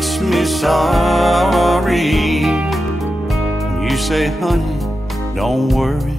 makes me sorry. You say, honey, don't worry.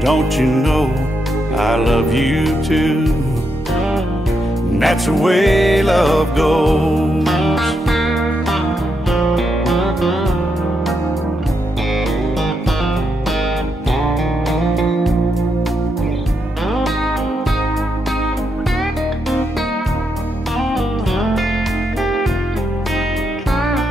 Don't you know I love you too? And that's the way love goes.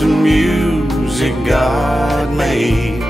The music God made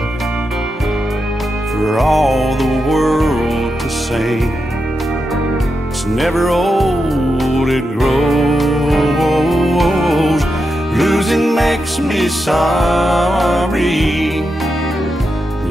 for all the world to sing. It's never old, it grows. Losing makes me sorry.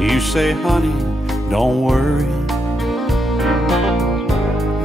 You say, honey, don't worry.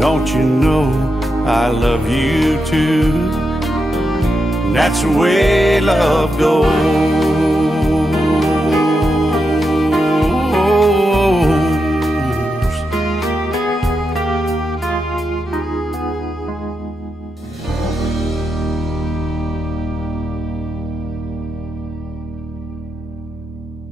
Don't you know I love you too? That's the way love goes.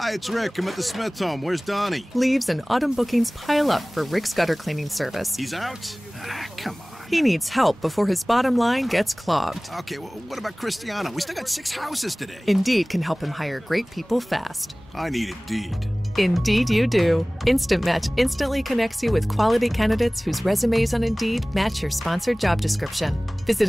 Hi, it's Rick. I'm at the Smith home. Where's Donnie? Leaves and autumn bookings pile up for Rick's gutter cleaning service. He's out? Ah, come on. He needs help before his bottom line gets clogged. Okay, well, what about Cristiano? We still got six houses today. Indeed can help him hire great people fast. I need Indeed. Indeed, you do. Instant Match instantly connects you with quality candidates whose resumes on Indeed match your sponsored job description. Visit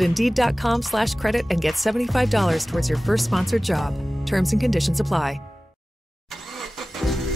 Indeed.com/slash credit and get $75 towards your first sponsored job. Terms and conditions apply.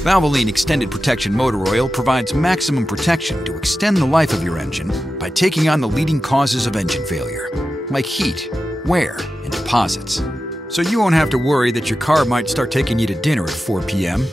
Valvoline Extended Protection Motor Oil provides maximum protection to extend the life of your engine by taking on the leading causes of engine failure, like heat, wear, and deposits. So you won't have to worry that your car might start taking you to dinner at 4 p.m.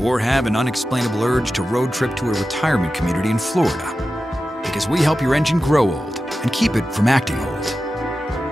or have an unexplainable urge to road trip to a retirement community in Florida. Because we help your engine grow old and keep it from acting old.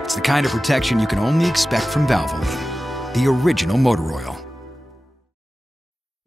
It's the kind of protection you can only expect from Valvoline, the original motor oil.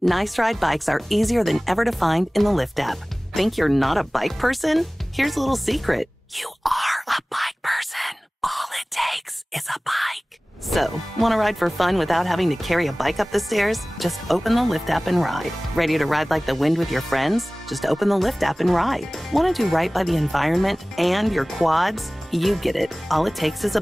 Nice Ride bikes are easier than ever to find in the Lyft app. Think you're not a bike person? Here's a little secret. You are a bike person. All it takes is a bike. So, want to ride for fun without having to carry a bike up the stairs? Just open the Lyft app and ride. Ready to ride like the wind with your friends? Just open the Lyft app and ride. Want to do right by the environment and your quads? You get it. All it takes is a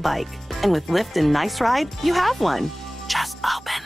bike. And with Lyft and Nice Ride, you have one. Just open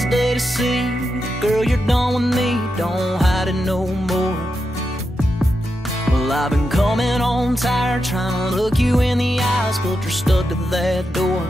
It's day to see. Girl, you're done with me. Don't hide it no more. Well, I've been coming on tired, trying to look you in the eyes, but you're stuck to that door.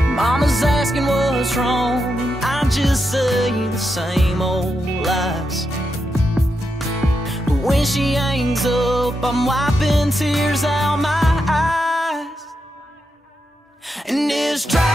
Mama's asking what's wrong, and I just say the same old lies. But when she hangs up, I'm wiping tears out my eyes. And it's driving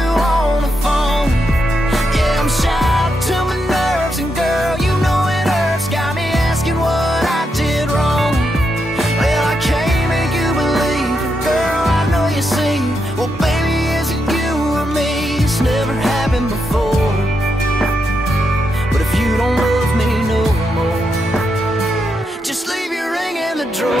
the drawer.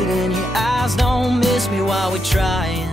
and your eyes don't miss me while we're trying.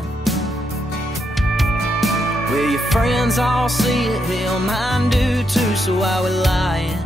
Well, your friends all see it, they'll mind do too, so why we lying?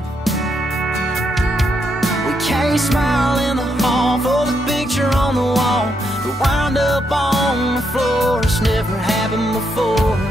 We can't smile on the wall, but wind up on the floor. It's never happened before.